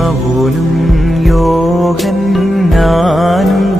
ഷൗലും യോഹന്നാനും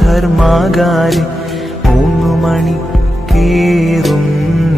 ധർമാകാരി മൂന്നു മണി കേറും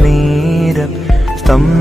നേരം സ്തംഭീതനോടോതി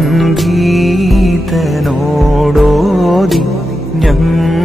ഞങ്ങൾക്കില്ല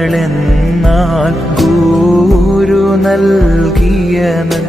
പൊൻവെള്ളികളെന്നാൽ ഗുരു നൽകിയ നൽ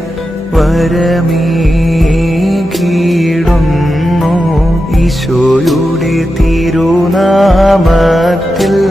ഈശോയുടെ തിരുനാമത്തിൽ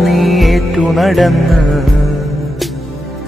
നീറ്റു നടന്ന്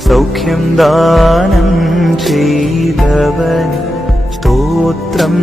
സൗഖ്യം ദാനം ചെയ്തവൻ സ്തോത്രം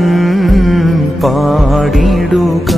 പാടിടുക.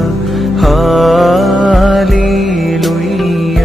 ഹാലേലുയ്യ.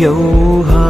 യൗഹാലേലുയ്യ